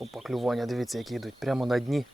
Опа, клювання, дивіться, які йдуть. Прямо на дні.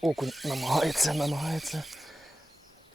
Окунь намагається, намагається.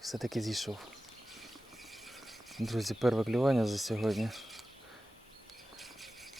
Все-таки зійшов. Друзі, перше клювання за сьогодні.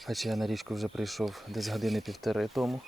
Хоча я на річку вже прийшов десь години півтори тому.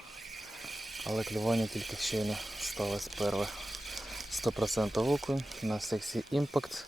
Але клювання тільки щойно сталося перше. 100% окунь на сексі імпакт.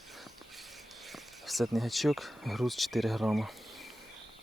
Всетний гачок, груз 4 грама.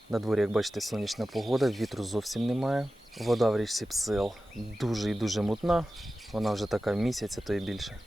На дворі, як бачите, сонячна погода, вітру зовсім немає. Вода в річці Псел дуже і дуже мутна. Вона вже така місяця, то і більше.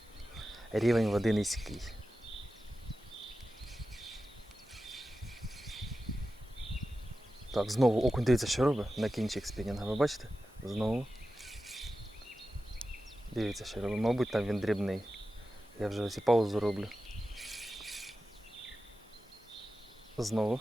Рівень води низький. Так, знову окунь дивіться, що робить на кінчик спінінга. Ви бачите? Знову. Дивіться, що робить. Мабуть, там він дрібний. Я вже ось і паузу роблю. Знову.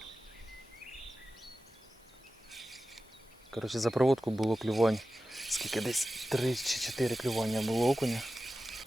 Коротше, за проводку було клювань. Скільки десь 3 чи 4 клювання було окуня.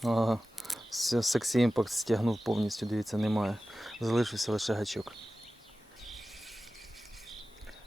Ага. Сексі імпакт стягнув повністю, дивіться, немає. Залишився лише гачок.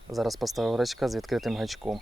Зараз поставив рачка з відкритим гачком.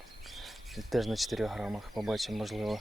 Теж на 4 грамах. Побачимо, можливо,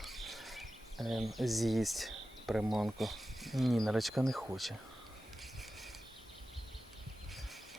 ем, з'їсть приманку. Ні, на рачка не хоче.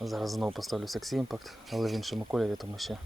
Зараз знову поставлю сексі імпакт, але в іншому кольорі, тому що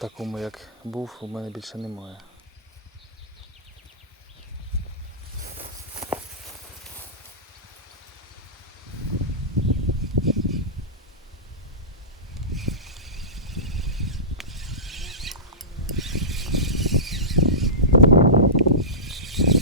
такому, як був, у мене більше немає.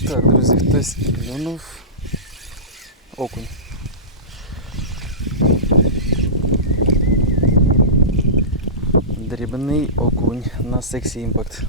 Так, друзі, хтось клюнув окунь. Дрібний окунь на сексі імпакт.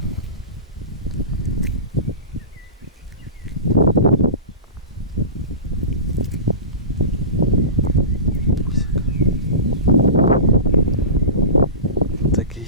Такий.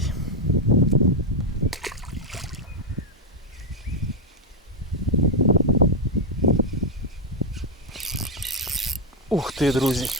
Ух ти, друзі!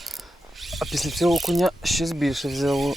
А після цього окуня щось більше взяло.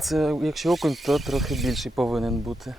Це якщо окунь, то трохи більший повинен бути.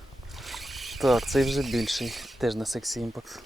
Так, цей вже більший. Теж на сексі імпакт.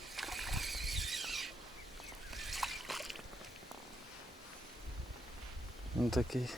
Він такий.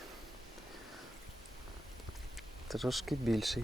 Трошки більший.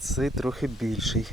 Цей трохи більший.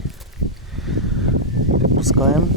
Відпускаємо.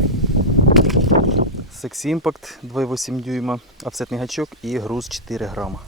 Sexy Impact 2,8 дюйма, офсетний гачок і груз 4 грама.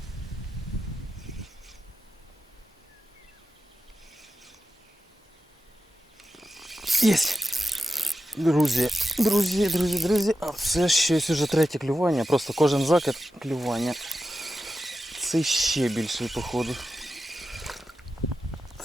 Єсть! Друзі, друзі, друзі, друзі, а це щось уже третє клювання, просто кожен закид клювання. Це ще більший походу.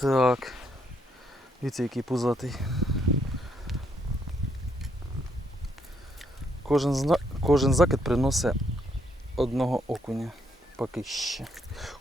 Так. Дивіться, який пузатий. Кожен. Кожен закид приносить одного окуня. Поки ще.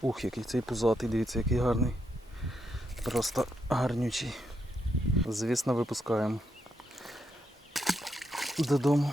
Ух, який цей пузатий, дивіться, який гарний. Просто гарнючий. Звісно, випускаємо додому.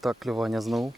Так, клювання знову.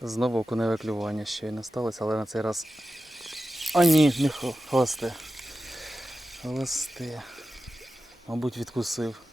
Знову окуневе клювання щойно сталося, але на цей раз. А ні, не хвосте. Хвосте. Мабуть, відкусив.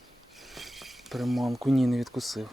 Приманку ні, не відкусив.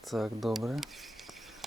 Так, добре.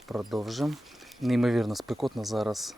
Продовжимо. Неймовірно спекотно зараз.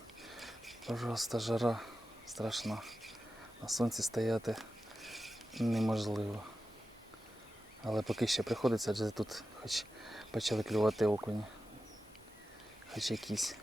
Просто жара страшна. На сонці стояти неможливо. Але поки ще приходиться, адже тут хоч почали клювати окуні. Хоч якісь.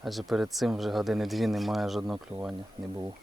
Адже перед цим вже години дві немає жодного клювання, не було.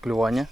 Клювання.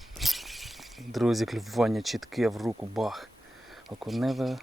Друзі, клювання чітке в руку, бах. Окуневе.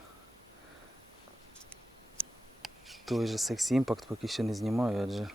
Той же Sexy Impact поки що не знімаю, адже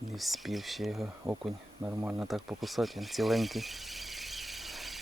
не вспів ще його окунь нормально так покусати, він ціленький.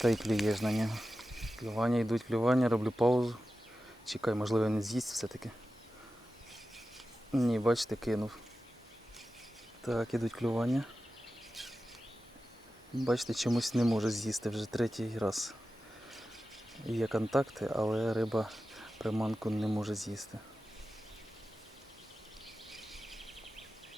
Та й клюєш на нього. Клювання йдуть, клювання, роблю паузу. Чекай, можливо він з'їсть все-таки. Ні, бачите, кинув. Так, ідуть клювання. Бачите, чомусь не може з'їсти вже третій раз. Є контакти, але риба приманку не може з'їсти.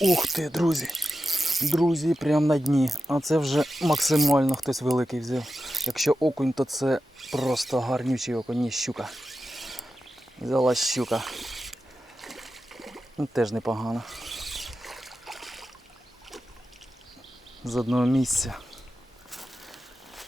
Ух ти, друзі! Друзі, прямо на дні. А це вже максимально хтось великий взяв. Якщо окунь, то це просто гарнючий окунь, ні щука. Взяла щука. Ну, теж непогано. З одного місця.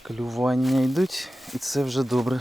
Клювання йдуть, і це вже добре.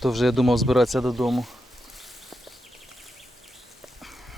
То вже я думав збиратися додому.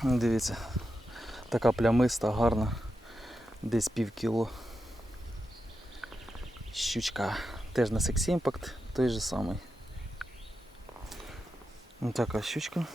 Дивіться, така плямиста, гарна, десь пів кіло. Щучка. Теж на Sex Impact, той же самий. Ось така щучка.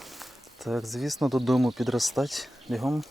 Так, звісно, додому підростать. Бігом.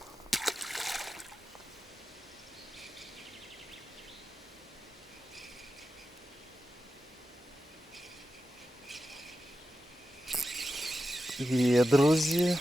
Є, друзі.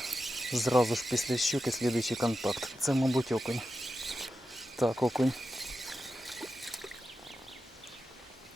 Зразу ж після щуки слідуючий контакт. Це, мабуть, окунь. Так, окунь.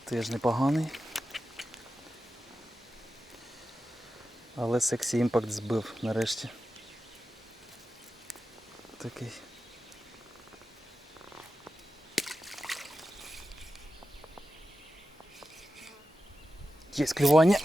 Теж непоганий. Але сексі імпакт збив нарешті. Такий. Є клювання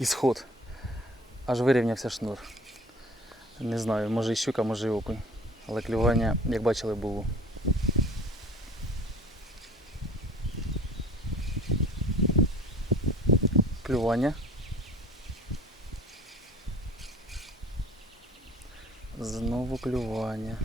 і сход. Аж вирівнявся шнур. Не знаю, може і щука, може і окунь. Але клювання, як бачили, було. Клювання. Знову клювання.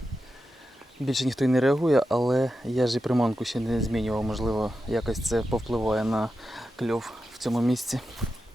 Більше ніхто й не реагує, але я ж і приманку ще не змінював, можливо, якось це повпливає на кльов в цьому місці.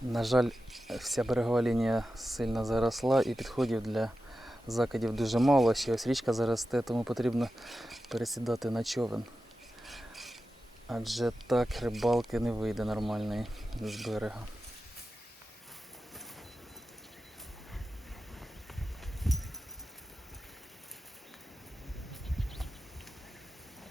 На жаль, вся берегова лінія сильно заросла і підходів для закидів дуже мало. Ще ось річка заросте, тому потрібно пересідати на човен. Адже так рибалки не вийде нормальної з берега.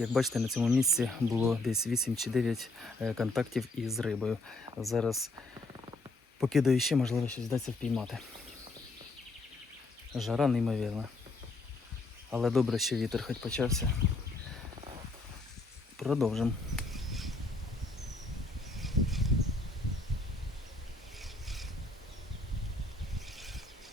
Як бачите, на цьому місці було десь 8 чи 9 е, контактів із рибою. Зараз покидаю ще, можливо, щось вдасться впіймати. Жара неймовірна. Але добре, що вітер хоч почався. Продовжимо.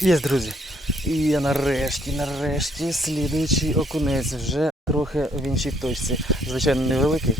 Є, друзі. І нарешті, нарешті, слідуючий окунець вже трохи в іншій точці. Звичайно, невеликий.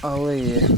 Але є.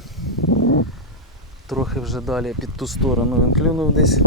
Трохи вже далі під ту сторону він клюнув десь.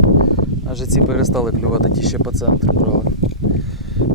Аж ці перестали клювати, ті ще по центру брали.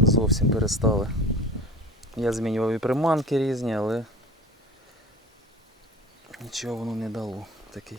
Зовсім перестали. Я змінював і приманки різні, але нічого воно не дало. Такий.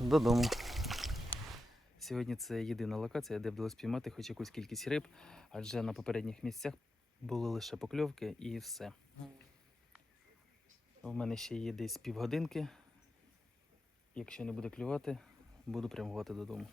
Додому. Сьогодні це єдина локація, де вдалося спіймати хоч якусь кількість риб, адже на попередніх місцях були лише покльовки і все. У мене ще є десь півгодинки. Якщо не буде клювати, буду прямувати додому.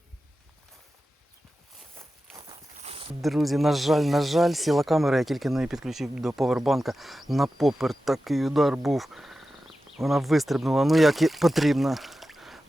Друзі, на жаль, на жаль, сіла камера, я тільки неї підключив до повербанка. На попер такий удар був. Вона вистрибнула, ну як і потрібно.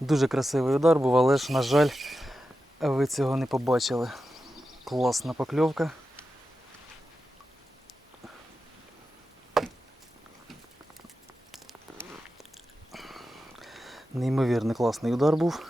Дуже красивий удар був, але ж, на жаль, ви цього не побачили. Класна покльовка. Неймовірно класний удар був.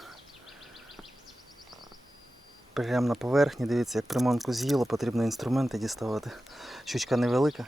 Прямо на поверхні, дивіться, як приманку з'їло, потрібно інструменти діставати. Щучка невелика.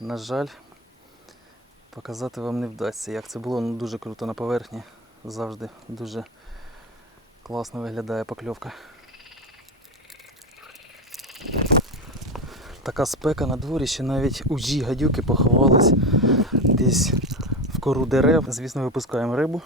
На жаль, показати вам не вдасться, як це було, ну дуже круто на поверхні. Завжди дуже класно виглядає покльовка. Така спека на дворі, що навіть ужі гадюки поховались десь в кору дерев. Звісно, випускаємо рибу.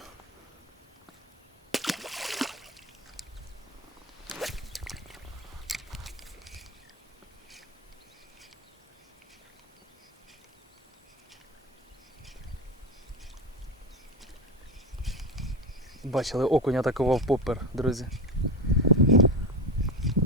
Бачили, окунь атакував попер, друзі.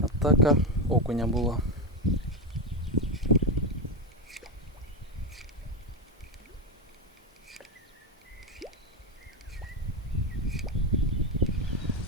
Атака окуня була.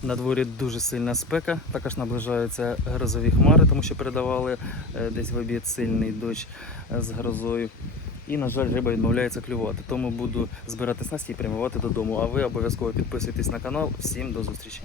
На дворі дуже сильна спека, також наближаються грозові хмари, тому що передавали е, десь в обід сильний дощ е, з грозою. І, на жаль, риба відмовляється клювати. Тому буду збирати снасті і прямувати додому. А ви обов'язково підписуйтесь на канал. Всім до зустрічі!